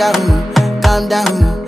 down, calm down.